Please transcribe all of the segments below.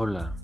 Hola,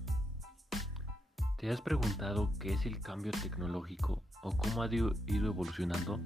¿te has preguntado qué es el cambio tecnológico o cómo ha ido evolucionando?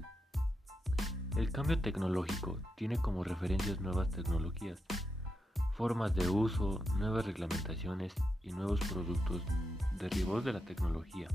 El cambio tecnológico tiene como referencias nuevas tecnologías, formas de uso, nuevas reglamentaciones y nuevos productos derivados de la tecnología.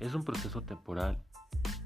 Es un proceso temporal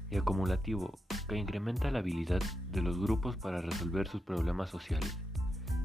y acumulativo que incrementa la habilidad de los grupos para resolver sus problemas sociales,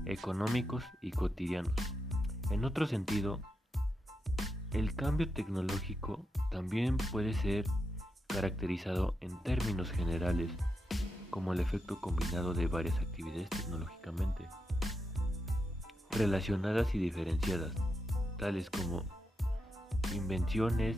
económicos y cotidianos. En otro sentido, el cambio tecnológico también puede ser caracterizado en términos generales como el efecto combinado de varias actividades tecnológicamente relacionadas y diferenciadas, tales como invenciones,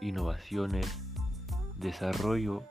innovaciones, desarrollo,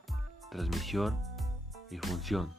transmisión y función.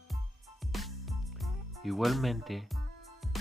Igualmente,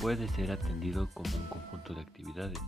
puede ser atendido como un conjunto de actividades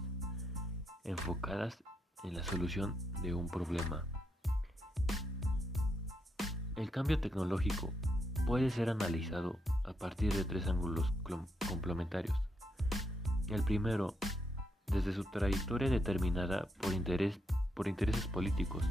enfocadas en la solución de un problema. El cambio tecnológico puede ser analizado a partir de tres ángulos complementarios. El primero, desde su trayectoria determinada por, por intereses políticos,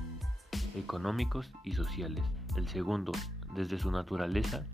económicos y sociales. El segundo, desde su naturaleza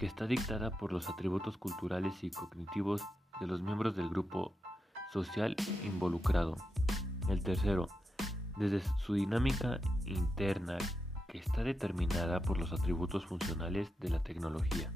que está dictada por los atributos culturales y cognitivos de los miembros del grupo social involucrado. El tercero, desde su dinámica interna que está determinada por los atributos funcionales de la tecnología.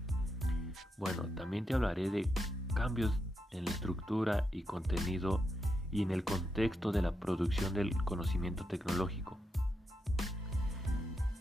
Bueno, también te hablaré de cambios en la estructura y contenido y en el contexto de la producción del conocimiento tecnológico.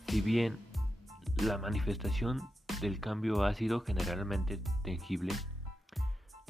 Si bien la manifestación del cambio ha sido generalmente tangible,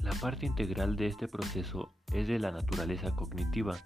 la parte integral de este proceso es de la naturaleza cognitiva.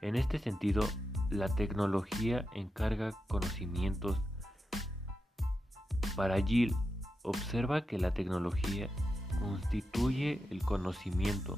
En este sentido, la tecnología encarga conocimientos. Para Gill, observa que la tecnología constituye el conocimiento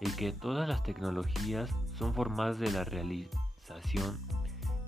y que todas las tecnologías son formadas de la realización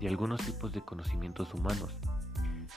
de algunos tipos de conocimientos humanos.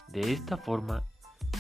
De esta forma,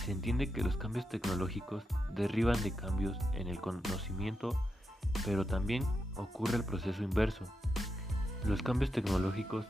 se entiende que los cambios tecnológicos derivan de cambios en el conocimiento, pero también ocurre el proceso inverso. Los cambios tecnológicos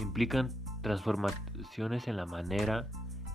implican transformaciones en la manera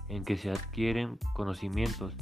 en que se adquieren conocimientos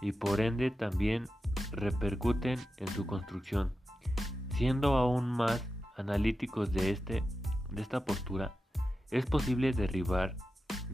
y por ende también repercuten en su construcción. Siendo aún más analíticos de, este, de esta postura, es posible derribar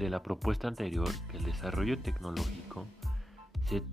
de la propuesta anterior que el desarrollo tecnológico se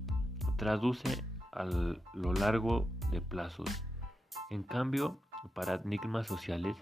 traduce a lo largo de plazos. En cambio, paradigmas sociales,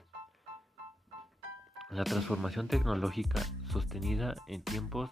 la transformación tecnológica sostenida en tiempos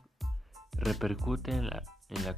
repercute en la, en la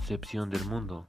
concepción del mundo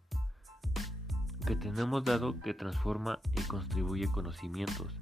que tenemos dado que transforma y contribuye conocimientos.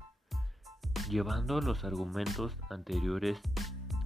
Llevando los argumentos anteriores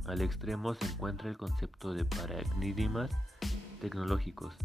al extremo se encuentra el concepto de paradigmas tecnológicos.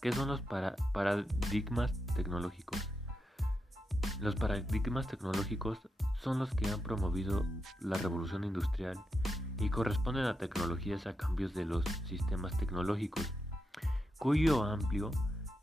¿Qué son los paradigmas tecnológicos? Los paradigmas tecnológicos son los que han promovido la revolución industrial y corresponden a tecnologías a cambios de los sistemas tecnológicos, cuyo amplio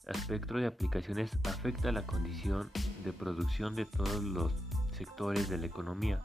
espectro de aplicaciones afecta la condición de producción de todos los sectores de la economía,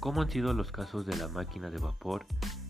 como han sido los casos de la máquina de vapor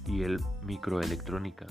y el microelectrónica.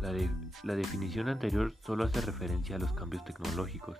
La, definición anterior solo hace referencia a los cambios tecnológicos,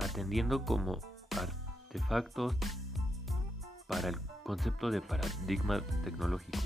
atendiendo como artefactos para el concepto de paradigma tecnológico.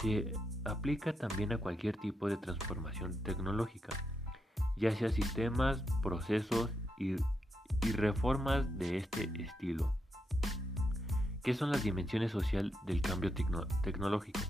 Se aplica también a cualquier tipo de transformación tecnológica, ya sea sistemas, procesos y reformas de este estilo. ¿Qué son las dimensiones sociales del cambio tecnológico?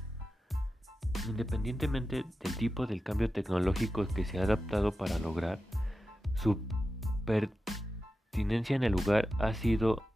Independientemente del tipo del cambio tecnológico que se ha adaptado para lograr, su pertinencia en el lugar ha sido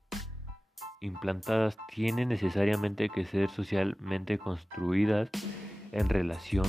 implantadas tienen necesariamente que ser socialmente construidas en relación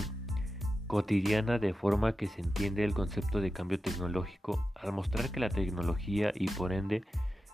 cotidiana de forma que se entiende el concepto de cambio tecnológico al mostrar que la tecnología y por ende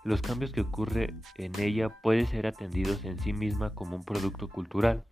los cambios que ocurre en ella pueden ser atendidos en sí misma como un producto cultural.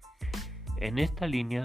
En esta línea,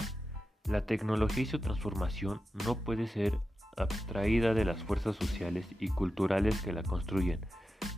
la tecnología y su transformación no puede ser abstraída de las fuerzas sociales y culturales que la construyen,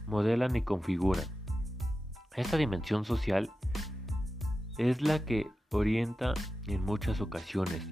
modelan y configuran. Esta dimensión social es la que orienta en muchas ocasiones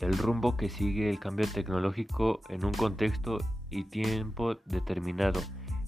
el rumbo que sigue el cambio tecnológico en un contexto y tiempo determinado.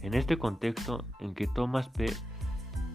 En este contexto en que Thomas P.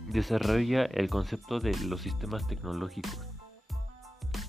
desarrolla el concepto de los sistemas tecnológicos.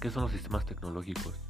¿Qué son los sistemas tecnológicos?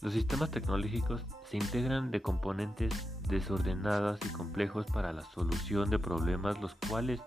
Los sistemas tecnológicos se integran de componentes desordenadas y complejos para la solución de problemas los cuales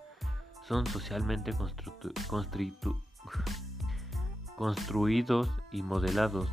son socialmente construidos y modelados.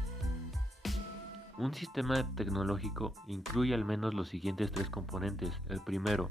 Un sistema tecnológico incluye al menos los siguientes tres componentes. El primero,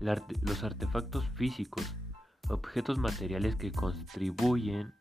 los artefactos físicos, objetos materiales que contribuyen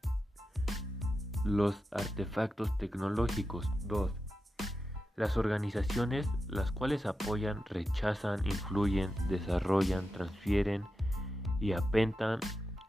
los artefactos tecnológicos. 2. Las organizaciones las cuales apoyan, rechazan, influyen, desarrollan, transfieren y apentan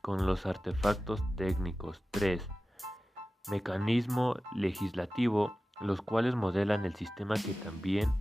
con los artefactos técnicos. 3. Mecanismo legislativo, los cuales modelan el sistema que también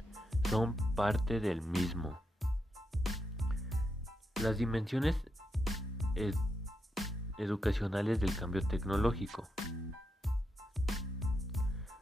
son parte del mismo. Las dimensiones educacionales del cambio tecnológico.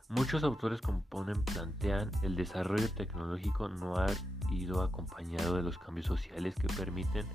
Muchos autores componen plantean el desarrollo tecnológico no ha ido acompañado de los cambios sociales que permiten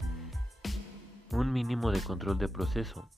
un mínimo de control de proceso.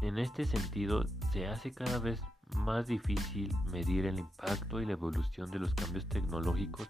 En este sentido, se hace cada vez más difícil medir el impacto y la evolución de los cambios tecnológicos,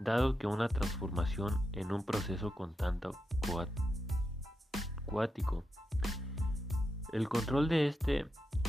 dado que una transformación en un proceso con tanto cuático. El control de este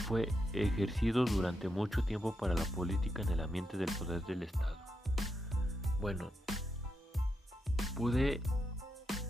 fue ejercido durante mucho tiempo para la política en el ambiente del poder del Estado. Bueno, pude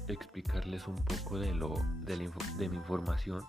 explicarles un poco de lo de, de mi información.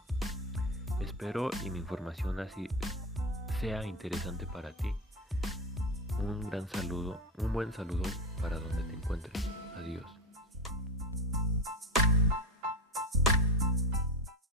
Espero y mi información así sea interesante para ti. Un gran saludo, un buen saludo para donde te encuentres. Adiós.